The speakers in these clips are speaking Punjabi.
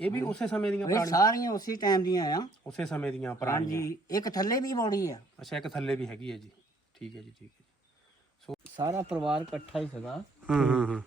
ਇਹ ਵੀ ਉਸੇ ਸਮੇਂ ਦੀਆਂ ਇਹ ਪੁਰਾਣੀਆਂ ਸਾਰੀਆਂ ਉਸੇ ਟਾਈਮ ਦੀਆਂ ਆ। ਉਸੇ ਸਮੇਂ ਦੀਆਂ ਪੁਰਾਣੀਆਂ। ਹਾਂਜੀ ਇੱਕ ਥੱਲੇ ਵੀ ਬੌੜੀ ਆ। ਅੱਛਾ ਇੱਕ ਥੱਲੇ ਵੀ ਹੈਗੀ ਹੈ ਜੀ। ਠੀਕ ਹੈ ਜੀ ਠੀਕ ਹੈ ਸਾਰਾ ਪਰਿਵਾਰ ਇਕੱਠਾ ਹੀ ਸੀਗਾ। ਹੂੰ ਹੂੰ ਹੂੰ।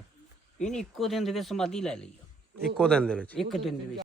ਇਹਨੇ ਇੱਕੋ ਦਿਨ ਦੇ ਵਿੱਚ ਸਮਾਧੀ ਲੈ ਲਈ ਆ। ਇੱਕੋ ਦਿਨ ਦੇ ਵਿੱਚ। ਇੱਕ ਦਿਨ ਦੇ ਵਿੱਚ।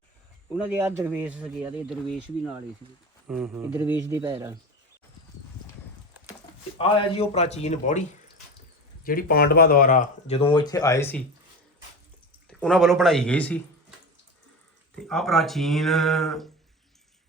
ਉਹਨਾਂ ਦੇ ਆ ਦਰਵੇਸ਼ ਸੀਗੇ ਆ ਤੇ ਦਰਵੇਸ਼ ਵੀ ਨਾਲ ਹੀ ਸੀ ਹੂੰ ਹੂੰ। ਇਹ ਦਰਵੇਸ਼ ਦੇ ਪੈਰ ਆ। ਆ ਹੈ ਜੀ ਉਹ ਪ੍ਰਾਚੀਨ ਬੋੜੀ ਜਿਹੜੀ ਪਾਂਡਵਾਂ ਦੁਆਰਾ ਜਦੋਂ ਉਹ ਇੱਥੇ ਆਏ ਸੀ ਤੇ ਉਹਨਾਂ ਵੱਲੋਂ ਬਣਾਈ ਗਈ ਸੀ। ਤੇ ਆ ਪ੍ਰਾਚੀਨ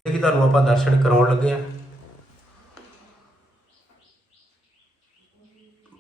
ਕਿ ਤੁਹਾਨੂੰ ਆਪਾਂ ਦਰਸ਼ਨ ਕਰਾਉਣ ਲੱਗੇ ਆ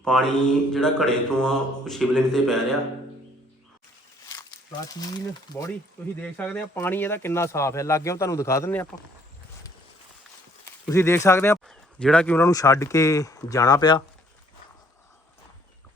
ਪਾਣੀ ਜਿਹੜਾ ਘੜੇ ਤੋਂ ਆ, ਉਹ ਸ਼ਿਵਲਿੰਗ ਤੇ ਪੈ ਰਿਹਾ। ਪ੍ਰਾਚੀਨ ਬੋੜੀ, ਤੁਸੀਂ ਦੇਖ ਸਕਦੇ ਆ ਪਾਣੀ ਇਹਦਾ ਕਿੰਨਾ ਸਾਫ਼ ਹੈ। ਲਾਗਿਓ ਤੁਹਾਨੂੰ ਦਿਖਾ ਦਿੰਨੇ ਆਪਾਂ। ਤੁਸੀਂ ਦੇਖ ਸਕਦੇ ਆ, ਜਿਹੜਾ ਕਿ ਉਹਨਾਂ ਨੂੰ ਛੱਡ ਕੇ ਜਾਣਾ ਪਿਆ।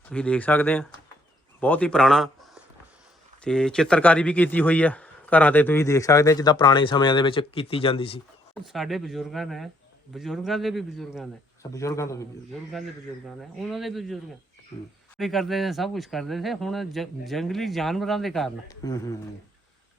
ਤੁਸੀਂ ਦੇਖ ਸਕਦੇ ਆ, ਬਹੁਤ ਹੀ ਪੁਰਾਣਾ ਤੇ ਚਿੱਤਰਕਾਰੀ ਵੀ ਕੀਤੀ ਹੋਈ ਆ ਘਰਾਂ ਤੇ ਤੁਸੀਂ ਦੇਖ ਸਕਦੇ ਜਿੱਦਾਂ ਪੁਰਾਣੇ ਸਮਿਆਂ ਦੇ ਵਿੱਚ ਕੀਤੀ ਜਾਂਦੀ ਸੀ। ਸਾਡੇ ਬਜ਼ੁਰਗਾਂ ਨੇ ਬਜ਼ੁਰਗਾਂ ਦੇ ਵੀ ਬਜ਼ੁਰਗਾਂ ਨੇ। ਬਜ਼ੁਰਗਾਂ ਤੋਂ ਵੀ ਬਜ਼ੁਰਗਾਂ। ਦੇ ਬਜ਼ੁਰਗਾਂ ਨੇ ਉਹਨਾਂ ਦੇ ਵੀ ਬਜ਼ੁਰਗ ਵੀ ਕਰਦੇ ਸੀ ਸਭ ਕੁਝ ਕਰਦੇ ਸੀ। ਹੁਣ ਜੰਗਲੀ ਜਾਨਵਰਾਂ ਦੇ ਕਾਰਨ। ਹੂੰ ਹੂੰ।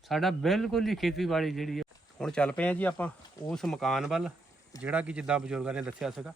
ਸਾਡਾ ਬਿਲਕੁਲ ਹੀ ਖੇਤੀਬਾੜੀ ਜਿਹੜੀ ਹੈ। ਹੁਣ ਚੱਲ ਪਏ ਆ ਜੀ ਆਪਾਂ ਉਸ ਮਕਾਨ ਵੱਲ ਜਿਹੜਾ ਕਿ ਜਿੱਦਾਂ ਬਜ਼ੁਰਗਾਂ ਨੇ ਦੱਸਿਆ ਸੀਗਾ।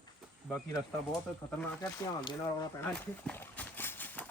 ਬਾਕੀ ਰਸਤਾ ਬਹੁਤ ਖਤਰਨਾਕ ਹੈ ਧਿਆਨ ਦੇ ਨਾਲ ਆਉਣਾ ਪੈਣਾ ਇੱਥੇ।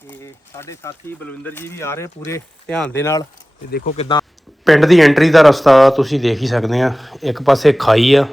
ਤੇ ਸਾਡੇ ਸਾਥੀ ਬਲਵਿੰਦਰ ਜੀ ਵੀ ਆ ਰਹੇ ਪੂਰੇ ਧਿਆਨ ਦੇ ਨਾਲ। ਤੇ ਦੇਖੋ ਕਿਦਾਂ ਪਿੰਡ ਦੀ ਐਂਟਰੀ ਦਾ ਰਸਤਾ ਤੁਸੀਂ ਦੇਖ ਹੀ ਸਕਦੇ ਆ। ਇੱਕ ਪਾਸੇ ਖਾਈ ਆ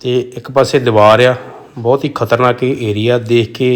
ਤੇ ਇੱਕ ਪਾਸੇ ਦੀਵਾਰ ਆ। ਬਹੁਤ ਹੀ ਖਤਰਨਾਕ ਏਰੀਆ ਦੇਖ ਕੇ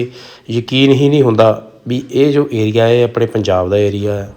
ਯਕੀਨ ਹੀ ਨਹੀਂ ਹੁੰਦਾ ਵੀ ਇਹ ਜੋ ਏਰੀਆ ਹੈ ਆਪਣੇ ਪੰਜਾਬ ਦਾ ਏਰੀਆ ਹੈ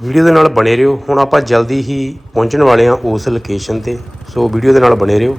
ਵੀਡੀਓ ਦੇ ਨਾਲ ਬਣੇ ਰਹੋ। ਹੁਣ ਆਪਾਂ ਜਲਦੀ ਹੀ ਪਹੁੰਚਣ ਵਾਲੇ ਹਾਂ ਉਸ ਲੋਕੇਸ਼ਨ ਤੇ। ਸੋ ਵੀਡੀਓ ਦੇ ਨਾਲ ਬਣੇ ਰਹੋ।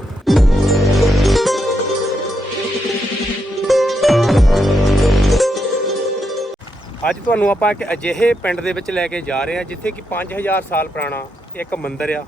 ਅੱਜ ਤੁਹਾਨੂੰ ਆਪਾਂ ਇੱਕ ਅਜਿਹੇ ਪਿੰਡ ਦੇ ਵਿੱਚ ਲੈ ਕੇ ਜਾ ਰਹੇ ਹਾਂ, ਜਿੱਥੇ ਕਿ 5000 ਸਾਲ ਪੁਰਾਣਾ ਇੱਕ ਮੰਦਿਰ ਆ।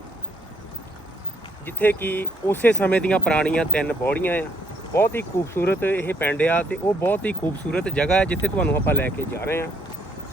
ਜਿੱਥੇ ਕਿ ਉਸੇ ਸਮੇਂ ਦੀਆਂ ਪੁਰਾਣੀਆਂ ਤਿੰਨ ਬੌੜੀਆਂ ਆ। ਬਹੁਤ ਹੀ ਖੂਬਸੂਰਤ ਇਹ ਪਿੰਡ ਆ ਤੇ ਉਹ ਬਹੁਤ ਹੀ ਖੂਬਸੂਰਤ ਜਗ੍ਹਾ ਹੈ ਜਿੱਥੇ ਤੁਹਾਨੂੰ ਆਪਾਂ ਲੈ ਕੇ ਜਾ ਰਹੇ ਹਾਂ।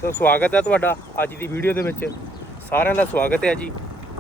ਸੋ ਸਵਾਗਤ ਹੈ ਤੁਹਾਡਾ ਅੱਜ ਦੀ ਵੀਡੀਓ ਦੇ ਵਿੱਚ। ਸਾਰਿਆਂ ਦਾ ਸਵਾਗਤ ਹੈ ਜੀ।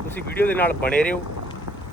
ਤੁਸੀਂ ਵੀਡੀਓ ਦੇ ਨਾਲ ਬਣੇ ਰਹੋ।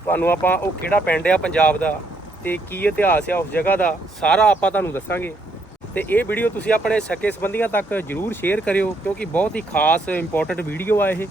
ਤੁਹਾਨੂੰ ਆਪਾਂ ਉਹ ਕਿਹੜਾ ਪਿੰਡ ਆ ਪੰਜਾਬ ਦਾ ਤੇ ਕੀ ਇਤਿਹਾਸ ਆ ਉਸ ਜਗ੍ਹਾ ਦਾ, ਸਾਰਾ ਆਪਾਂ ਤੁਹਾਨੂੰ ਦੱਸਾਂਗੇ। ਤੇ ਇਹ ਵੀਡੀਓ ਤੁਸੀਂ ਆਪਣੇ ਸਕੇ ਸੰਬੰਧੀਆਂ ਤੱਕ ਜਰੂਰ ਸ਼ੇਅਰ ਕਰਿਓ, ਕਿਉਂਕਿ ਬਹੁਤ ਹੀ ਖਾਸ ਇੰਪੋਰਟੈਂਟ ਵੀਡੀਓ ਆ ਇਹ।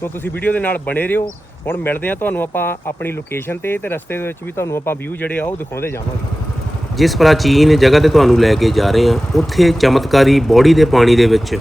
ਸੋ ਤੁਸੀਂ ਵੀਡੀਓ ਦੇ ਨਾਲ ਬਣੇ ਰਹੋ। ਹੁਣ ਮਿਲਦੇ ਆ ਤੁਹਾਨੂੰ ਆਪਾਂ ਆਪਣੀ ਲੋਕੇਸ਼ਨ ਤੇ ਤੇ ਰਸਤੇ ਦੇ ਵਿੱਚ ਵੀ ਤੁਹਾਨੂੰ ਆਪਾਂ ਵਿਊ ਜਿਹੜੇ ਆ ਉਹ ਦਿਖਾਉਂਦੇ ਜਾਵਾਂਗੇ। ਜਿਸ ਪ੍ਰਾਚੀਨ ਜਗ੍ਹਾ ਤੇ ਤੁਹਾਨੂੰ ਲੈ ਕੇ ਜਾ ਰਹੇ ਆ ਉੱਥੇ ਚਮਤਕਾਰੀ ਬੋੜੀ ਦੇ ਪਾਣੀ ਦੇ ਵਿੱਚ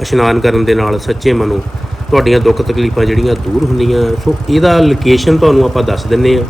ਇਸ਼ਨਾਨ ਕਰਨ ਦੇ ਨਾਲ ਸੱਚੇ ਮਨੋਂ ਤੁਹਾਡੀਆਂ ਦੁੱਖ ਤਕਲੀਫਾਂ ਜਿਹੜੀਆਂ ਦੂਰ ਹੁੰਦੀਆਂ। ਸੋ ਇਹਦਾ ਲੋਕੇਸ਼ਨ ਤੁਹਾਨੂੰ ਆਪਾਂ ਦੱਸ ਦਿੰਨੇ ਆ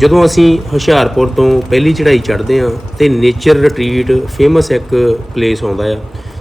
ਜਦੋਂ ਅਸੀਂ ਹੁਸ਼ਿਆਰਪੁਰ ਤੋਂ ਪਹਿਲੀ ਚੜ੍ਹਾਈ ਚੜ੍ਹਦੇ ਆ ਤੇ ਨੇਚਰ ਰਿਟਰੀਟ ਫੇਮਸ ਇੱਕ ਪਲੇਸ ਆਉਂਦਾ ਆ,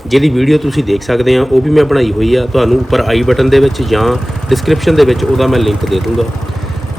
ਜਿਹਦੀ ਵੀਡੀਓ ਤੁਸੀਂ ਦੇਖ ਸਕਦੇ ਆ ਉਹ ਵੀ ਮੈਂ ਬਣਾਈ ਹੋਈ ਆ। ਤੁਹਾਨੂੰ ਉੱਪਰ ਆਈ ਬਟਨ ਦੇ ਵਿੱਚ ਜਾਂ ਡਿਸਕ੍ਰਿਪਸ਼ਨ ਦੇ ਵਿੱਚ ਉਹਦਾ ਮੈਂ ਲਿੰਕ ਦੇ ਦੂੰਗਾ।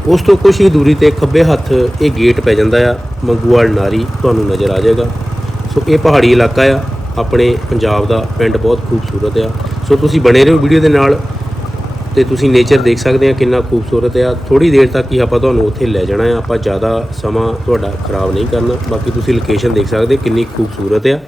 ਉਸ ਤੋਂ ਕੁਛ ਹੀ ਦੂਰੀ ਤੇ ਖੱਬੇ ਹੱਥ ਇਹ ਗੇਟ ਪੈ ਜਾਂਦਾ ਆ, ਮੰਗੂਵਾਲ ਨਾਰੀ, ਤੁਹਾਨੂੰ ਨਜ਼ਰ ਆ ਜਾਏਗਾ। ਸੋ ਇਹ ਪਹਾੜੀ ਇਲਾਕਾ ਆ, ਆਪਣੇ ਪੰਜਾਬ ਦਾ ਪਿੰਡ ਬਹੁਤ ਖੂਬਸੂਰਤ ਆ। ਸੋ ਤੁਸੀਂ ਬਣੇ ਰਹੋ ਵੀਡੀਓ ਦੇ ਨਾਲ। ਤੇ ਤੁਸੀਂ ਨੇਚਰ ਦੇਖ ਸਕਦੇ ਆ ਕਿੰਨਾ ਖੂਬਸੂਰਤ ਆ। ਥੋੜੀ ਦੇਰ ਤੱਕ ਹੀ ਆਪਾਂ ਤੁਹਾਨੂੰ ਉੱਥੇ ਲੈ ਜਾਣਾ ਆ। ਆਪਾਂ ਜ਼ਿਆਦਾ ਸਮਾਂ ਤੁਹਾਡਾ ਖਰਾਬ ਨਹੀਂ ਕਰਨਾ। ਬਾਕੀ ਤੁਸੀਂ ਲੋਕੇਸ਼ਨ ਦੇਖ ਸਕਦੇ ਕਿੰਨੀ ਖੂਬਸੂਰਤ ਆ।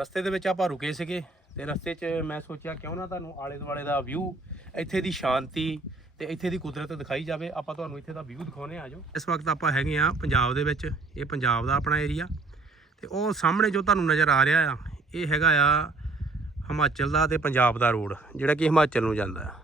ਰਸਤੇ ਦੇ ਵਿੱਚ ਆਪਾਂ ਰੁਕੇ ਸੀਗੇ ਤੇ ਰਸਤੇ 'ਚ ਮੈਂ ਸੋਚਿਆ ਕਿਉਂ ਨਾ ਤੁਹਾਨੂੰ ਆਲੇ ਦੁਆਲੇ ਦਾ ਵਿਊ ਇੱਥੇ ਦੀ ਸ਼ਾਂਤੀ ਤੇ ਇੱਥੇ ਦੀ ਕੁਦਰਤ ਦਿਖਾਈ ਜਾਵੇ। ਆਪਾਂ ਤੁਹਾਨੂੰ ਇੱਥੇ ਦਾ ਵਿਊ ਦਿਖਾਉਨੇ ਆ ਜਾਓ ਇਸ ਵਕਤ ਆਪਾਂ ਹੈਗੇ ਆ ਪੰਜਾਬ ਦੇ ਵਿੱਚ। ਇਹ ਪੰਜਾਬ ਦਾ ਆਪਣਾ ਏਰੀਆ ਤੇ ਉਹ ਸਾਹਮਣੇ ਜੋ ਤੁਹਾਨੂੰ ਨਜ਼ਰ ਆ ਰਿਹਾ ਆ, ਇਹ ਹੈਗਾ ਆ ਹਿਮਾਚਲ ਦਾ ਤੇ ਪੰਜਾਬ ਦਾ ਰੋਡ ਜਿਹੜਾ ਕਿ ਹਿਮਾਚਲ ਨੂੰ ਜਾਂਦਾ ਆ।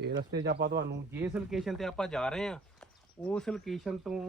ਤੇ ਰਸਤੇ 'ਚ ਆਪਾਂ ਤੁਹਾਨੂੰ ਜਿਸ ਲੋਕੇਸ਼ਨ ਤੇ ਆਪਾਂ ਜਾ ਰਹੇ ਆ ਉਸ ਲੋਕੇਸ਼ਨ ਤੋਂ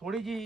ਥੋੜੀ ਜੀ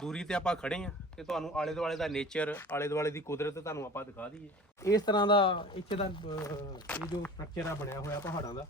ਦੂਰੀ ਤੇ ਆਪਾਂ ਖੜੇ ਆ ਤੇ ਤੁਹਾਨੂੰ ਆਲੇ ਦੁਆਲੇ ਦਾ ਨੇਚਰ ਆਲੇ ਦੁਆਲੇ ਦੀ ਕੁਦਰਤ ਤੁਹਾਨੂੰ ਆਪਾਂ ਦਿਖਾ ਦਈਏ। ਇਸ ਤਰ੍ਹਾਂ ਦਾ ਇੱਥੇ ਦਾ ਇਹ ਜੋ ਸਟਰਕਚਰ ਆ ਬਣਿਆ ਹੋਇਆ ਪਹਾੜਾਂ ਦਾ,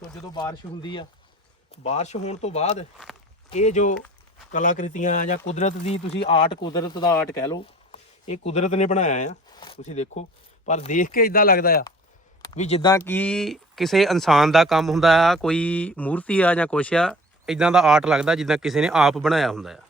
ਤੋਂ ਜਦੋਂ ਬਾਰਿਸ਼ ਹੁੰਦੀ ਆ, ਬਾਰਿਸ਼ ਹੋਣ ਤੋਂ ਬਾਅਦ ਇਹ ਜੋ ਕਲਾਕ੍ਰਿਤੀਆਂ ਜਾਂ ਕੁਦਰਤ ਦੀ ਤੁਸੀਂ ਆਰਟ, ਕੁਦਰਤ ਦਾ ਆਰਟ ਕਹਿ ਲਓ, ਇਹ ਕੁਦਰਤ ਨੇ ਬਣਾਇਆ ਆ, ਤੁਸੀਂ ਦੇਖੋ। ਪਰ ਦੇਖ ਕੇ ਇਦਾਂ ਲੱਗਦਾ ਆ ਵੀ ਜਿੱਦਾਂ ਕਿ ਕਿਸੇ ਇਨਸਾਨ ਦਾ ਕੰਮ ਹੁੰਦਾ ਆ, ਕੋਈ ਮੂਰਤੀ ਆ ਜਾਂ ਕੁਛ ਆ ਇਦਾਂ ਦਾ ਆਰਟ ਲੱਗਦਾ ਜਿੱਦਾਂ ਕਿਸੇ ਨੇ ਆਪ ਬਣਾਇਆ ਹੁੰਦਾ ਆ।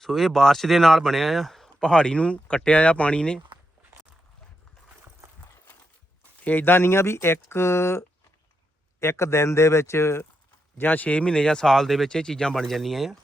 ਸੋ ਇਹ ਬਾਰਿਸ਼ ਦੇ ਨਾਲ ਬਣਿਆ ਆ, ਪਹਾੜੀ ਨੂੰ ਕੱਟਿਆ ਆ ਪਾਣੀ ਨੇ। ਇਹ ਇਦਾਂ ਨਹੀਂ ਆ ਵੀ ਇੱਕ ਇੱਕ ਦਿਨ ਦੇ ਵਿੱਚ ਜਾਂ 6 ਮਹੀਨੇ ਜਾਂ ਸਾਲ ਦੇ ਵਿੱਚ ਇਹ ਚੀਜ਼ਾਂ ਬਣ ਜਾਂਦੀਆਂ ਆ।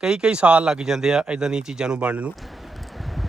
ਕਈ ਕਈ ਸਾਲ ਲੱਗ ਜਾਂਦੇ ਆ ਇਦਾਂ ਦੀਆਂ ਚੀਜ਼ਾਂ ਨੂੰ ਬਣਨ ਨੂੰ।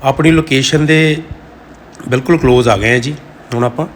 ਆਪਣੀ ਲੋਕੇਸ਼ਨ ਦੇ ਬਿਲਕੁਲ ক্লোਜ਼ ਆ ਗਏ ਆ ਜੀ, ਹੁਣ ਆਪਾਂ।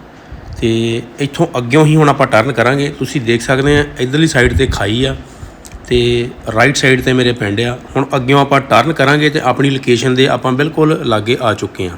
ਤੇ ਇੱਥੋਂ ਅੱਗਿਓਂ ਹੀ ਹੁਣ ਆਪਾਂ ਟਰਨ ਕਰਾਂਗੇ। ਤੁਸੀਂ ਦੇਖ ਸਕਦੇ ਆ, ਇਧਰਲੀ ਸਾਈਡ ਤੇ ਖਾਈ ਆ ਤੇ ਰਾਈਟ ਸਾਈਡ ਤੇ ਮੇਰੇ ਪਿੰਡ ਆ। ਹੁਣ ਅੱਗਿਓਂ ਆਪਾਂ ਟਰਨ ਕਰਾਂਗੇ ਤੇ ਆਪਣੀ ਲੋਕੇਸ਼ਨ ਦੇ ਆਪਾਂ ਬਿਲਕੁਲ ਲਾਗੇ ਆ ਚੁੱਕੇ ਆ।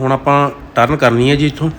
ਹੁਣ ਆਪਾਂ ਟਰਨ ਕਰਨੀ ਹੈ ਜੀ ਇੱਥੋਂ।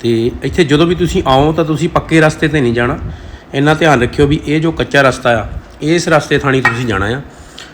ਤੇ ਇੱਥੇ ਜਦੋਂ ਵੀ ਤੁਸੀਂ ਆਓ ਤਾਂ ਤੁਸੀਂ ਪੱਕੇ ਰਸਤੇ ਤੇ ਨਹੀਂ ਜਾਣਾ। ਇੰਨਾ ਧਿਆਨ ਰੱਖਿਓ ਵੀ ਇਹ ਜੋ ਕੱਚਾ ਰਸਤਾ ਆ, ਇਸ ਰਸਤੇ ਥਾਣੀ ਤੁਸੀਂ ਜਾਣਾ ਆ।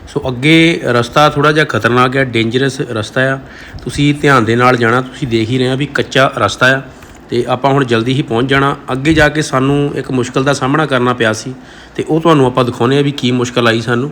ਸੋ ਅੱਗੇ ਰਸਤਾ ਥੋੜਾ ਜਿਹਾ ਖਤਰਨਾਕ ਹੈ ਡੇਂਜਰਸ ਰਸਤਾ ਆ। ਤੁਸੀਂ ਧਿਆਨ ਦੇ ਨਾਲ ਜਾਣਾ, ਤੁਸੀਂ ਦੇਖ ਹੀ ਰਹੇ ਆ ਵੀ ਕੱਚਾ ਰਸਤਾ ਆ। ਤੇ ਆਪਾਂ ਹੁਣ ਜਲਦੀ ਹੀ ਪਹੁੰਚ ਜਾਣਾ। ਅੱਗੇ ਜਾ ਕੇ ਸਾਨੂੰ ਇੱਕ ਮੁਸ਼ਕਲ ਦਾ ਸਾਹਮਣਾ ਕਰਨਾ ਪਿਆ ਸੀ ਤੇ ਉਹ ਤੁਹਾਨੂੰ ਆਪਾਂ ਦਿਖਾਉਂਦੇ ਆ ਵੀ ਕੀ ਮੁਸ਼ਕਲ ਆਈ ਸਾਨੂੰ।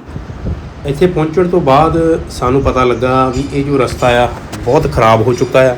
ਇੱਥੇ ਪਹੁੰਚਣ ਤੋਂ ਬਾਅਦ ਸਾਨੂੰ ਪਤਾ ਲੱਗਾ ਵੀ ਇਹ ਜੋ ਰਸਤਾ ਆ, ਬਹੁਤ ਖਰਾਬ ਹੋ ਚੁੱਕਾ ਆ।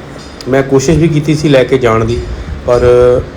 ਮੈਂ ਕੋਸ਼ਿਸ਼ ਵੀ ਕੀਤੀ ਸੀ ਲੈ ਕੇ ਜਾਣ ਦੀ, ਪਰ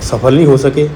ਸਫਲ ਨਹੀਂ ਹੋ ਸਕੇ।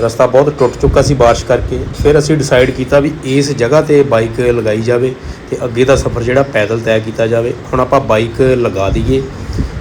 ਰਸਤਾ ਬਹੁਤ ਟੁੱਟ ਚੁੱਕਾ ਸੀ ਬਾਰਿਸ਼ ਕਰਕੇ। ਫਿਰ ਅਸੀਂ ਡਿਸਾਈਡ ਕੀਤਾ ਵੀ ਇਸ ਜਗ੍ਹਾ ਤੇ ਬਾਈਕ ਲਗਾਈ ਜਾਵੇ ਤੇ ਅੱਗੇ ਦਾ ਸਫ਼ਰ ਜਿਹੜਾ ਪੈਦਲ ਤੈਅ ਕੀਤਾ ਜਾਵੇ। ਹੁਣ ਆਪਾਂ ਬਾਈਕ ਲਗਾ ਦਈਏ।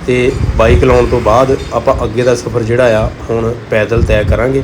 ਤੇ ਬਾਈਕ ਲਾਉਣ ਤੋਂ ਬਾਅਦ ਆਪਾਂ ਅੱਗੇ ਦਾ ਸਫ਼ਰ ਜਿਹੜਾ ਆ, ਹੁਣ ਪੈਦਲ ਤੈਅ ਕਰਾਂਗੇ।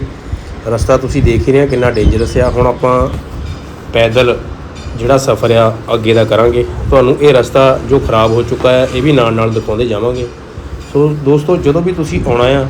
ਰਸਤਾ ਤੁਸੀਂ ਦੇਖ ਹੀ ਰਹੇ ਆ ਕਿੰਨਾ ਡੇਂਜਰਸ ਆ। ਹੁਣ ਆਪਾਂ ਪੈਦਲ ਜਿਹੜਾ ਸਫ਼ਰ ਆ, ਅੱਗੇ ਦਾ ਕਰਾਂਗੇ। ਤੁਹਾਨੂੰ ਇਹ ਰਸਤਾ ਜੋ ਖਰਾਬ ਹੋ ਚੁੱਕਾ ਹੈ ਇਹ ਵੀ ਨਾਲ ਨਾਲ ਦਿਖਾਉਂਦੇ ਜਾਵਾਂਗੇ। ਸੋ ਦੋਸਤੋ, ਜਦੋਂ ਵੀ ਤੁਸੀਂ ਆਉਣਾ ਆ,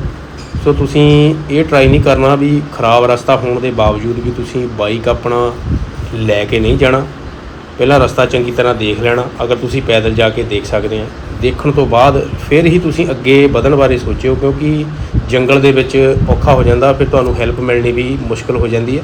ਸੋ ਤੁਸੀਂ ਇਹ ਟਰਾਈ ਨਹੀਂ ਕਰਨਾ ਵੀ ਖਰਾਬ ਰਸਤਾ ਹੋਣ ਦੇ ਬਾਵਜੂਦ ਵੀ ਤੁਸੀਂ ਬਾਈਕ ਆਪਣਾ ਲੈ ਕੇ ਨਹੀਂ ਜਾਣਾ। ਪਹਿਲਾਂ ਰਸਤਾ ਚੰਗੀ ਤਰ੍ਹਾਂ ਦੇਖ ਲੈਣਾ, ਅਗਰ ਤੁਸੀਂ ਪੈਦਲ ਜਾ ਕੇ ਦੇਖ ਸਕਦੇ ਆ। ਦੇਖਣ ਤੋਂ ਬਾਅਦ ਫਿਰ ਹੀ ਤੁਸੀਂ ਅੱਗੇ ਵਧਣ ਬਾਰੇ ਸੋਚਿਓ, ਕਿਉਂਕਿ ਜੰਗਲ ਦੇ ਵਿੱਚ ਔਖਾ ਹੋ ਜਾਂਦਾ, ਫਿਰ ਤੁਹਾਨੂੰ ਹੈਲਪ ਮਿਲਣੀ ਵੀ ਮੁਸ਼ਕਲ ਹੋ ਜਾਂਦੀ ਹੈ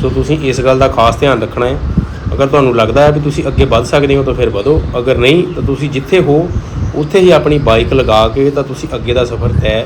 ਸੋ ਤੁਸੀਂ ਇਸ ਗੱਲ ਦਾ ਖਾਸ ਧਿਆਨ ਰੱਖਣਾ ਹੈ। ਅਗਰ ਤੁਹਾਨੂੰ ਲੱਗਦਾ ਹੈ ਵੀ ਤੁਸੀਂ ਅੱਗੇ ਵੱਧ ਸਕਦੇ ਹੋ ਤਾਂ ਫਿਰ ਵਧੋ, ਅਗਰ ਨਹੀਂ ਤਾਂ ਤੁਸੀਂ ਜਿੱਥੇ ਹੋ, ਉੱਥੇ ਹੀ ਆਪਣੀ ਬਾਈਕ ਲਗਾ ਕੇ ਤਾਂ ਤੁਸੀਂ ਅੱਗੇ ਦਾ ਸਫ਼ਰ ਤੈਅ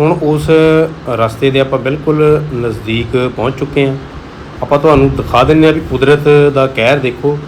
ਹੁਣ ਉਸ ਰਸਤੇ ਦੇ ਆਪਾਂ ਬਿਲਕੁਲ ਨਜ਼ਦੀਕ ਪਹੁੰਚ ਚੁੱਕੇ ਹਾਂ। ਆਪਾਂ ਤੁਹਾਨੂੰ ਦਿਖਾ ਦਿੰਨੇ ਆ ਵੀ ਕੁਦਰਤ ਦਾ ਕਹਿਰ ਦੇਖੋ,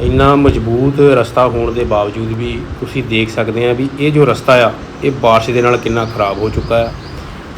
ਇੰਨਾ ਮਜ਼ਬੂਤ ਰਸਤਾ ਹੋਣ ਦੇ ਬਾਵਜੂਦ ਵੀ ਤੁਸੀਂ ਦੇਖ ਸਕਦੇ ਆ ਵੀ ਇਹ ਜੋ ਰਸਤਾ ਆ, ਇਹ ਬਾਰਿਸ਼ ਦੇ ਨਾਲ ਕਿੰਨਾ ਖਰਾਬ ਹੋ ਚੁੱਕਾ ਆ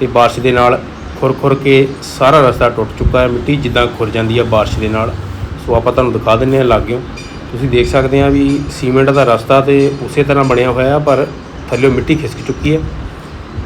ਤੇ ਬਾਰਿਸ਼ ਦੇ ਨਾਲ ਖੁਰ-ਖੁਰ ਕੇ ਸਾਰਾ ਰਸਤਾ ਟੁੱਟ ਚੁੱਕਾ ਹੈ, ਮਿੱਟੀ ਜਿੱਦਾਂ ਖੁਰ ਜਾਂਦੀ ਆ ਬਾਰਿਸ਼ ਦੇ ਨਾਲ। ਸੋ ਆਪਾਂ ਤੁਹਾਨੂੰ ਦਿਖਾ ਦਿੰਨੇ ਆ ਲਾਗਿਓ। ਤੁਸੀਂ ਦੇਖ ਸਕਦੇ ਆ ਵੀ ਸੀਮੈਂਟ ਦਾ ਰਸਤਾ ਤੇ ਉਸੇ ਤਰ੍ਹਾਂ ਬਣਿਆ ਹੋਇਆ, ਪਰ ਥੱਲੇ ਮਿੱਟੀ ਖਿਸਕ ਚੁੱਕੀ ਹੈ।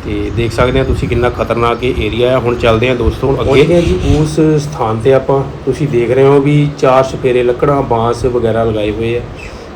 ਤੇ ਦੇਖ ਸਕਦੇ ਆ ਤੁਸੀਂ ਕਿੰਨਾ ਖਤਰਨਾਕ ਇਹ ਏਰੀਆ ਹੈ ਹੁਣ ਚੱਲਦੇ ਆ ਦੋਸਤੋ ਹੁਣ ਅੱਗੇ ਉਸ ਸਥਾਨ ਤੇ ਆਪਾਂ ਤੁਸੀਂ ਦੇਖ ਰਹੇ ਹੋ ਵੀ ਚਾਰ ਛਪੇਰੇ ਲੱਕੜਾਂ ਬਾਂਸ ਵਗੈਰਾ ਲਗਾਏ ਹੋਏ ਆ।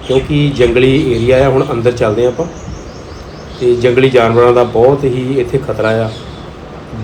ਕਿਉਂਕਿ ਜੰਗਲੀ ਏਰੀਆ ਆ ਹੁਣ ਅੰਦਰ ਚੱਲਦੇ ਆ ਆਪਾਂ। ਤੇ ਜੰਗਲੀ ਜਾਨਵਰਾਂ ਦਾ ਬਹੁਤ ਹੀ ਇੱਥੇ ਖਤਰਾ ਆ।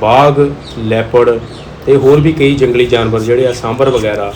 ਬਾਗ ਲੈਪੜ ਤੇ ਹੋਰ ਵੀ ਕਈ ਜੰਗਲੀ ਜਾਨਵਰ ਜਿਹੜੇ ਆ ਸਾਂਭਰ ਵਗੈਰਾ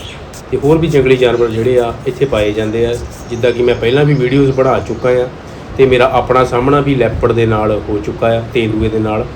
ਤੇ ਹੋਰ ਵੀ ਜੰਗਲੀ ਜਾਨਵਰ ਜਿਹੜੇ ਆ ਇੱਥੇ ਪਾਏ ਜਾਂਦੇ ਆ। ਜਿੱਦਾਂ ਕਿ ਮੈਂ ਪਹਿਲਾਂ ਵੀ ਵੀਡੀਓਜ਼ ਬਣਾ ਚੁੱਕਾ ਆ। ਤੇ ਮੇਰਾ ਆਪਣਾ ਸਾਹਮਣਾ ਵੀ ਲੈਪੜ ਦੇ ਨਾਲ ਹੋ ਚੁੱਕਾ ਆ, ਤੇਂਦੂਏ ਦੇ ਨਾਲ।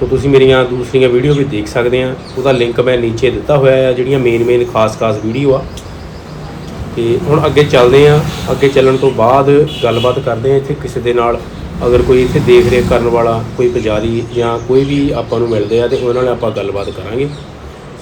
ਸੋ ਤੁਸੀਂ ਮੇਰੀਆਂ ਦੂਸਰੀਆਂ ਵੀਡੀਓ ਵੀ ਦੇਖ ਸਕਦੇ ਆ। ਉਹਦਾ ਲਿੰਕ ਮੈਂ ਨੀਚੇ ਦਿੱਤਾ ਹੋਇਆ ਆ, ਜਿਹੜੀਆਂ ਮੇਨ ਮੇਨ ਖਾਸ-ਖਾਸ ਵੀਡੀਓ ਆ। ਤੇ ਹੁਣ ਅੱਗੇ ਚੱਲਦੇ ਆ। ਅੱਗੇ ਚੱਲਣ ਤੋਂ ਬਾਅਦ ਗੱਲਬਾਤ ਕਰਦੇ ਆ ਇੱਥੇ ਕਿਸੇ ਦੇ ਨਾਲ। ਅਗਰ ਕੋਈ ਇੱਥੇ ਦੇਖ ਰੇਖ ਕਰਨ ਵਾਲਾ, ਕੋਈ ਪੁਜਾਰੀ ਜਾਂ ਕੋਈ ਵੀ ਆਪਾਂ ਨੂੰ ਮਿਲਦੇ ਆ ਤੇ ਉਹਨਾਂ ਨਾਲ ਆਪਾਂ ਗੱਲਬਾਤ ਕਰਾਂਗੇ।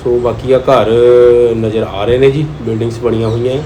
ਸੋ ਬਾਕੀ ਆ ਘਰ ਨਜ਼ਰ ਆ ਰਹੇ ਨੇ ਜੀ। ਬਿਲਡਿੰਗਸ ਬਣੀਆਂ ਹੋਈਆਂ ਆ।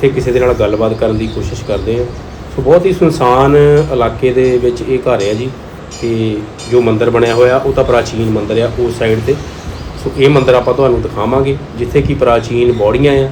ਤੇ ਕਿਸੇ ਦੇ ਨਾਲ ਗੱਲਬਾਤ ਕਰਨ ਦੀ ਕੋਸ਼ਿਸ਼ ਕਰਦੇ ਆ। ਸੋ ਬਹੁਤ ਹੀ ਸੁਨਸਾਨ ਇਲਾਕੇ ਦੇ ਵਿੱਚ ਇਹ ਘਰ ਹੈ ਜੀ ਤੇ ਜੋ ਮੰਦਿਰ ਬਣਿਆ ਹੋਇਆ, ਉਹ ਤਾਂ ਪ੍ਰਾਚੀਨ ਮੰਦਿਰ ਆ ਉਸ ਸਾਈਡ ਤੇ। ਸੋ ਇਹ ਮੰਦਿਰ ਆਪਾਂ ਤੁਹਾਨੂੰ ਦਿਖਾਵਾਂਗੇ, ਜਿੱਥੇ ਕਿ ਪ੍ਰਾਚੀਨ ਬੌੜੀਆਂ ਆ।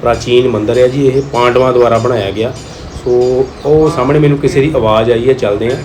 ਪ੍ਰਾਚੀਨ ਮੰਦਿਰ ਹੈ ਜੀ ਇਹ, ਪਾਂਡਵਾਂ ਦੁਆਰਾ ਬਣਾਇਆ ਗਿਆ। ਸੋ ਉਹ ਸਾਹਮਣੇ ਮੈਨੂੰ ਕਿਸੇ ਦੀ ਆਵਾਜ਼ ਆਈ ਹੈ, ਚੱਲਦੇ ਆ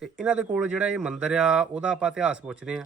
ਤੇ ਇਹਨਾਂ ਦੇ ਕੋਲ ਜਿਹੜਾ ਇਹ ਮੰਦਿਰ ਆ, ਉਹਦਾ ਆਪਾਂ ਇਤਿਹਾਸ ਪੁੱਛਦੇ ਆ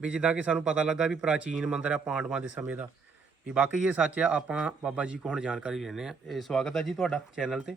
ਵੀ ਜਿੱਦਾਂ ਕਿ ਸਾਨੂੰ ਪਤਾ ਲੱਗਾ ਵੀ ਪ੍ਰਾਚੀਨ ਮੰਦਿਰ ਆ ਪਾਂਡਵਾਂ ਦੇ ਸਮੇਂ ਦਾ। ਵੀ ਬਾਕੀ ਇਹ ਸੱਚ ਆ, ਆਪਾਂ ਬਾਬਾ ਜੀ ਕੋਲ ਜਾਣਕਾਰੀ ਲੈਣੇ ਆ ਇਹ ਸਵਾਗਤ ਹੈ ਜੀ ਤੁਹਾਡਾ ਚੈਨਲ ਤੇ।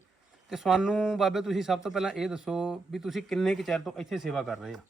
ਤੇ ਸਾਨੂੰ ਬਾਬੇ ਤੁਸੀਂ ਸਭ ਤੋਂ ਪਹਿਲਾਂ ਇਹ ਦੱਸੋ ਵੀ ਤੁਸੀਂ ਕਿੰਨੇ ਕੁ ਚਿਰ ਤੋਂ ਇੱਥੇ ਸੇਵਾ ਕਰ ਰਹੇ ਆ?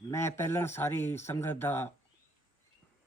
ਮੈਂ ਪਹਿਲਾਂ ਸਾਰੀ ਸੰਗਤ ਦਾ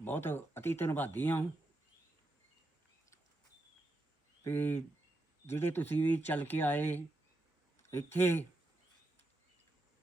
ਬਹੁਤ ਅਤੀ ਧੰਨਵਾਦੀ ਹਾਂ। ਵੀ ਜਿਹੜੇ ਤੁਸੀਂ ਵੀ ਚੱਲ ਕੇ ਆਏ ਇੱਥੇ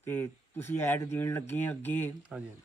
ਤੇ ਤੁਸੀਂ ਐਡ ਦੇਣ ਲੱਗੇ ਅੱਗੇ। ਹਾਂਜੀ।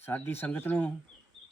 ਸਾਡੀ ਸੰਗਤ ਨੂੰ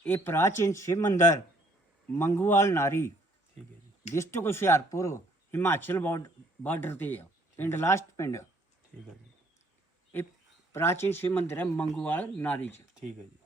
ਇਹ ਪ੍ਰਾਚੀਨ ਸ਼ਿਵ ਮੰਦਰ ਮੰਗੂਵਾਲ ਨਾਰੀ ਠੀਕ ਹੈ ਜੀ। ਡਿਸਟ੍ਰਿਕਟ ਹੁਸ਼ਿਆਰਪੁਰ ਹਿਮਾਚਲ ਬਾਰਡਰ ਤੇ ਆ ਪਿੰਡ ਲਾਸਟ ਪਿੰਡ। ਠੀਕ ਹੈ ਜੀ। ਇਹ ਪ੍ਰਾਚੀਨ ਸ਼ਿਵ ਮੰਦਿਰ ਹੈ ਮੰਗੂਵਾਲ ਨਾਰੀ ਚ। ਠੀਕ ਹੈ ਜੀ।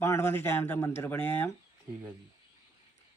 ਪਾਂਡਵਾਂ ਦੇ ਟਾਈਮ ਦਾ ਮੰਦਿਰ ਬਣਿਆ ਆ। ਠੀਕ ਹੈ ਜੀ।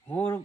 ਹੋਰ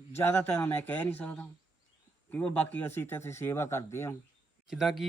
ਜ਼ਿਆਦਾ ਤਾਂ ਮੈਂ ਕਹਿ ਨਹੀਂ ਸਕਦਾ ਕਿਉਂਕਿ ਬਾਕੀ ਅਸੀਂ ਤਾਂ ਇੱਥੇ ਸੇਵਾ ਕਰਦੇ ਹਾਂ। ਜਿੱਦਾਂ ਕਿ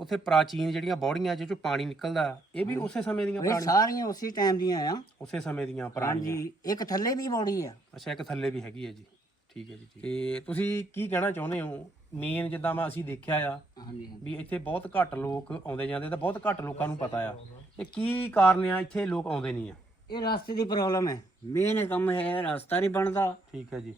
ਉੱਥੇ ਪ੍ਰਾਚੀਨ ਜਿਹੜੀਆਂ ਬੌੜੀਆਂ ਜਿਹ ਚੋਂ ਪਾਣੀ ਨਿਕਲਦਾ ਇਹ ਵੀ ਉਸੇ ਸਮੇਂ ਦੀਆਂ ਇਹ ਪੁਰਾਣੀਆਂ ਸਾਰੀਆਂ ਉਸੇ ਟਾਈਮ ਦੀਆਂ ਆ। ਉਸੇ ਸਮੇਂ ਦੀਆਂ ਪੁਰਾਣੀਆਂ। ਹਾਂਜੀ ਇੱਕ ਥੱਲੇ ਵੀ ਬੌੜੀ ਆ। ਅੱਛਾ ਇੱਕ ਥੱਲੇ ਵੀ ਹੈਗੀ ਹੈ ਜੀ। ਠੀਕ ਹੈ ਜੀ ਠੀਕ। ਤੇ ਤੁਸੀਂ ਕੀ ਕਹਿਣਾ ਚਾਹੁੰਦੇ ਹੋ? ਮੇਨ ਜਿੱਦਾਂ ਮੈਂ ਅਸੀਂ ਦੇਖਿਆ ਆ ਹਾਂਜੀ ਹਾਂਜੀ। ਵੀ ਇੱਥੇ ਬਹੁਤ ਘੱਟ ਲੋਕ ਆਉਂਦੇ ਜਾਂਦੇ ਤਾਂ ਬਹੁਤ ਘੱਟ ਲੋਕਾਂ ਨੂੰ ਪਤਾ ਆ। ਇਹ ਕੀ ਕਾਰਨ ਆ ਇੱਥੇ ਲੋਕ ਆਉਂਦੇ ਨਹੀਂ ਆ? ਇਹ ਰਸਤੇ ਦੀ ਪ੍ਰੋਬਲਮ ਹੈ। ਮੇਨ ਕੰਮ ਹੈ ਰਸਤਾ ਨਹੀਂ ਬਣਦਾ। ਠੀਕ ਹੈ ਜੀ।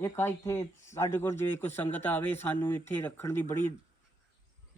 ਇੱਕ ਆ ਇੱਥੇ ਸਾਡੇ ਕੋਲ ਜੇ ਕੋਈ ਸੰਗਤ ਆਵੇ ਸਾਨੂੰ ਇੱਥੇ ਰੱਖਣ ਦੀ ਬੜੀ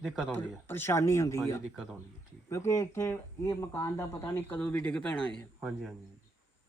ਦਿੱਕਤ ਆਉਂਦੀ ਹੈ ਪਰੇਸ਼ਾਨੀ ਹੁੰਦੀ ਹਾਂਜੀ ਆ। ਦਿੱਕਤ ਆਉਂਦੀ ਹੈ ਠੀਕ। ਕਿਉਂਕਿ ਇੱਥੇ ਇਹ ਮਕਾਨ ਦਾ ਪਤਾ ਨਹੀਂ ਕਦੋਂ ਵੀ ਡਿੱਗ ਪੈਣਾ ਹੈ ਹਾਂਜੀ ਹਾਂਜੀ।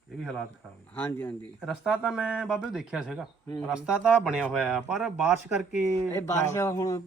ਇਹ ਵੀ ਹਾਲਾਤ ਖਰਾਬ ਨੇ। ਹਾਂਜੀ ਹਾਂਜੀ। ਰਸਤਾ ਤਾਂ ਮੈਂ ਬਾਬੇ ਦੇਖਿਆ ਸੀਗਾ। ਰਸਤਾ ਤਾਂ ਬਣਿਆ ਹੋਇਆ ਆ ਪਰ ਬਾਰਿਸ਼ ਕਰਕੇ ਇਹ ਬਾਰਿਸ਼ ਹੁਣ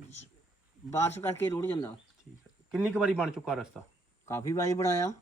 ਬਾਰਿਸ਼ ਕਰਕੇ ਰੁੜ ਜਾਂਦਾ। ਠੀਕ ਹੈ। ਕਿੰਨੀ ਕੁ ਵਾਰੀ ਬਣ ਚੁੱਕਾ ਰਸਤਾ? ਕਾਫੀ ਵਾਰੀ ਬਣਾਇਆ।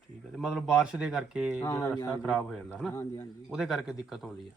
ਠੀਕ ਹੈ ਤੇ ਮਤਲਬ ਬਾਰਿਸ਼ ਦੇ ਕਰਕੇ ਜਿਹੜਾ ਰਸਤਾ। ਖਰਾਬ ਹੋ ਜਾਂਦਾ ਹਨਾ? ਹਾਂਜੀ ਹਾਂਜੀ। ਉਹਦੇ ਕਰਕੇ ਦਿੱਕਤ ਆਉਂਦੀ ਹੈ।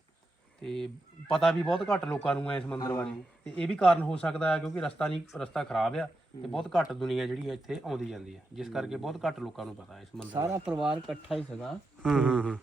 ਤੇ ਪਤਾ ਵੀ ਬਹੁਤ ਘੱਟ ਲੋਕਾਂ ਨੂੰ ਹੈ ਇਸ ਮੰਦਿਰ। ਬਾਰੇ। ਤੇ ਇਹ ਵੀ ਕਾਰਨ ਹੋ ਸਕਦਾ ਹੈ ਕਿਉਂਕਿ ਰਸਤਾ ਨਹੀਂ ਰਸਤਾ ਖਰਾਬ ਆ ਤੇ ਬਹੁਤ ਘੱਟ ਦੁਨੀਆ ਜਿਹੜੀ ਹੈ ਇੱਥੇ ਆਉਂਦੀ ਜਾਂਦੀ ਹੈ ਜਿਸ ਕਰਕੇ ਬਹੁਤ ਘੱਟ ਲੋਕਾਂ ਨੂੰ ਪਤਾ ਹੈ ਇਸ ਮੰਦਿਰ ਸਾਰਾ ਪਰਿਵਾਰ ਇਕੱਠਾ ਹੀ ਸੀਗਾ। ਹੂੰ ਹੂੰ ਹੂੰ।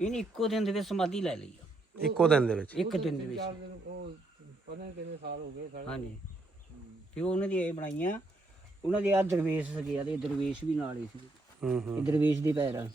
ਇਹਨੇ ਇੱਕੋ ਦਿਨ ਦੇ ਵਿੱਚ ਸਮਾਧੀ ਲੈ ਲਈ ਆ। ਇੱਕੋ ਦਿਨ ਦੇ ਵਿੱਚ? ਇੱਕ ਦਿਨ ਦੇ ਵਿੱਚ। ਉਹ ਪਤਾ ਨਹੀਂ ਕਿੰਨੇ ਸਾਲ ਹੋ ਗਏ ਸਾਡੇ ਹਾਂਜੀ। ਤੇ ਉਹਨਾਂ ਦੀ ਇਹ ਬਣਾਈਆਂ। ਉਹਨਾਂ ਦੇ ਆ ਦਰਵੇਸ਼ ਸੀਗੇ ਆ ਤੇ ਦਰਵੇਸ਼ ਵੀ ਨਾਲ ਹੀ ਸੀ ਹੂੰ ਹੂੰ। ਇਹ ਦਰਵੇਸ਼ ਦੇ ਪੈਰ ਆ।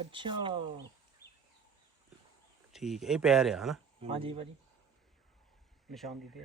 ਅੱਛਾ। ਠੀਕ ਹੈ ਇਹ ਪੈ ਰਿਹਾ ਹਨਾ? ਹਾਂਜੀ ਭਾਜੀ। ਨਿਸ਼ਾਨ ਦਿੱਤੇ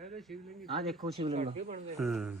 ਇਹਦੇ ਸ਼ਿਵਲਿੰਗ ਆ ਦੇਖੋ ਸ਼ਿਵਲਿੰਗ ਹੂੰ।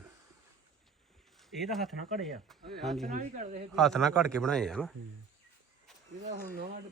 ਇਹ ਤਾਂ ਹੱਥ ਨਾਲ ਘੜਿਆ ਹਾਂਜੀ ਹਾਂਜੀ। ਹੱਥ ਨਾਲ ਘੜ ਕੇ ਬਣਾਏ ਆ ਨਾ।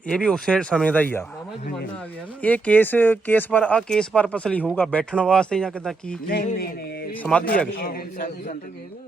ਇਹ ਵੀ ਉਸੇ ਸਮੇਂ ਦਾ ਹੀ ਆ। ਆ ਇਹ ਕੇਸ ਕੇਸ ਪਰ ਆ ਕੇਸ ਪਰਪਸ ਲਈ ਹੋਊਗਾ ਬੈਠਣ ਵਾਸਤੇ ਜਾਂ ਕਿਦਾਂ ਕੀ ਕੀ ਨਹੀਂ ਨਹੀਂ ਨਹੀਂ ਸਮਾਧੀ ਆ।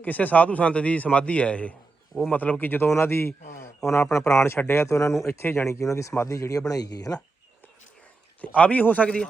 ਕਿਸੇ ਸਾਧੂ ਸੰਤ ਦੀ। ਸਮਾਧੀ ਹੈ ਇਹ। ਉਹ ਮਤਲਬ ਕਿ ਜਦੋਂ ਉਹਨਾਂ ਦੀ ਉਹਨਾਂ ਆਪਣਾ ਪ੍ਰਾਣ ਛੱਡਿਆ ਤੇ ਉਹਨਾਂ ਨੂੰ ਇੱਥੇ ਜਾਣੀ ਕਿ ਉਹਨਾਂ ਦੀ ਸਮਾਧੀ ਜਿਹੜੀ ਆ ਬਣਾਈ ਗਈ ਹੈ ਨਾ। ਤੇ ਆ ਵੀ ਹੋ ਸਕਦੀ ਹੈ।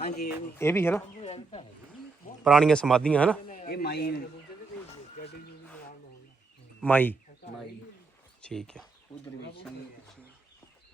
ਹਾਂਜੀ ਇਹ ਵੀ- ਇਹ ਵੀ ਹੈ ਨਾ। ਪੁਰਾਣੀਆਂ ਸਮਾਧੀਆਂ ਹੈ ਨਾ। ਇਹ ਮਾਈ ਮਾਈ। ਮਾਈ। ਠੀਕ ਹੈ। ਦਰਵੇਸ਼ਾਂ ਦੀ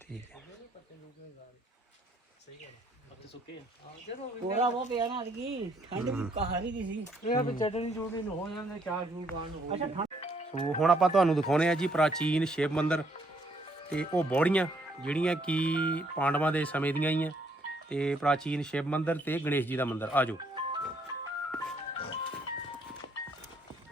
ਠੀਕ ਹੈ। ਕੋਰਾ ਉਹ ਪਿਆ ਨਾ ਅਦਕੀ ਠੰਡ ਵੀ ਕਹਾਰੀ ਦੀ ਸੀ। ਇਹ ਆ ਵੀ ਚਟਨੀ ਚੂੜੀ ਨੂੰ ਹੋ ਜਾਂਦੇ ਚਾਹ ਚੂ ਗਾਣ ਨੂੰ ਹੋ ਜਾਂਦੇ। ਸੋ ਹੁਣ ਆਪਾਂ ਤੁਹਾਨੂੰ ਦਿਖਾਉਣੇ ਆ ਜੀ ਪ੍ਰਾਚੀਨ ਸ਼ਿਵ ਮੰਦਿਰ ਤੇ ਉਹ ਬੌੜੀਆਂ। ਜਿਹੜੀਆਂ ਕਿ ਪਾਂਡਵਾਂ ਦੇ ਸਮੇਂ ਦੀਆਂ ਹੀ ਆ ਤੇ ਪ੍ਰਾਚੀਨ ਸ਼ਿਵ ਮੰਦਿਰ ਤੇ ਗਣੇਸ਼ ਜੀ ਦਾ ਮੰਦਿਰ। ਆਜੋ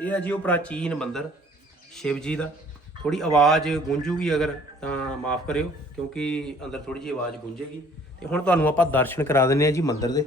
ਇਹ ਹੈ ਜੀ ਉਹ ਪ੍ਰਾਚੀਨ ਮੰਦਿਰ ਸ਼ਿਵ ਜੀ ਦਾ। ਥੋੜੀ ਆਵਾਜ਼ ਗੂੰਜੂਗੀ ਅਗਰ, ਤਾਂ ਮਾਫ ਕਰਿਓ, ਕਿਉਂਕਿ ਅੰਦਰ ਥੋੜੀ ਜਿਹੀ ਆਵਾਜ਼ ਗੂੰਜੇਗੀ। ਤੇ ਹੁਣ ਤੁਹਾਨੂੰ ਆਪਾਂ ਦਰਸ਼ਨ ਕਰਾ ਦਿੰਨੇ ਆ ਜੀ ਮੰਦਿਰ ਦੇ।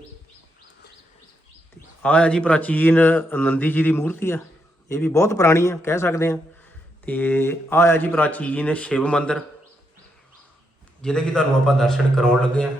ਤੇ ਆਹ ਜੀ ਪ੍ਰਾਚੀਨ ਨੰਦੀ ਜੀ ਦੀ ਮੂਰਤੀ ਆ। ਇਹ ਵੀ ਬਹੁਤ ਪੁਰਾਣੀ ਆ, ਕਹਿ ਸਕਦੇ ਆ ਤੇ ਆਹ ਹੈ ਜੀ ਪ੍ਰਾਚੀਨ ਸ਼ਿਵ ਮੰਦਿਰ, ਜਿਹਦੇ ਕਿ ਤੁਹਾਨੂੰ ਆਪਾਂ ਦਰਸ਼ਨ ਕਰਾਉਣ ਲੱਗੇ ਆ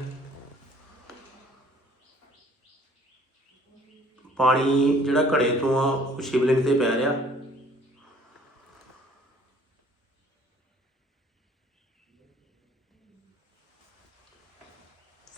ਪਾਣੀ ਜਿਹੜਾ ਘੜੇ ਤੋਂ ਆ, ਉਹ ਸ਼ਿਵਲਿੰਗ ਤੇ ਪੈ ਰਿਹਾ।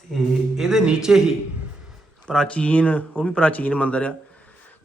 ਤੇ ਇਹਦੇ ਨੀਚੇ ਹੀ ਪ੍ਰਾਚੀਨ, ਉਹ ਵੀ ਪ੍ਰਾਚੀਨ ਮੰਦਿਰ ਆ,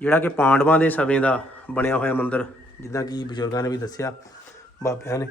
ਜਿਹੜਾ ਕਿ ਪਾਂਡਵਾਂ ਦੇ ਸਮੇਂ ਦਾ ਬਣਿਆ ਹੋਇਆ ਮੰਦਿਰ, ਜਿੱਦਾਂ ਕਿ ਬਜ਼ੁਰਗਾਂ ਨੇ ਵੀ ਦੱਸਿਆ, ਬਾਬਿਆਂ ਨੇ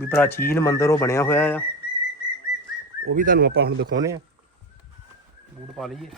ਵੀ ਪ੍ਰਾਚੀਨ ਮੰਦਿਰ ਉਹ ਬਣਿਆ ਹੋਇਆ ਆ। ਉਹ ਵੀ ਤੁਹਾਨੂੰ ਆਪਾਂ ਹੁਣ ਦਿਖਾਉਨੇ ਆ। ਬੂਟ ਪਾ ਲਈਏ।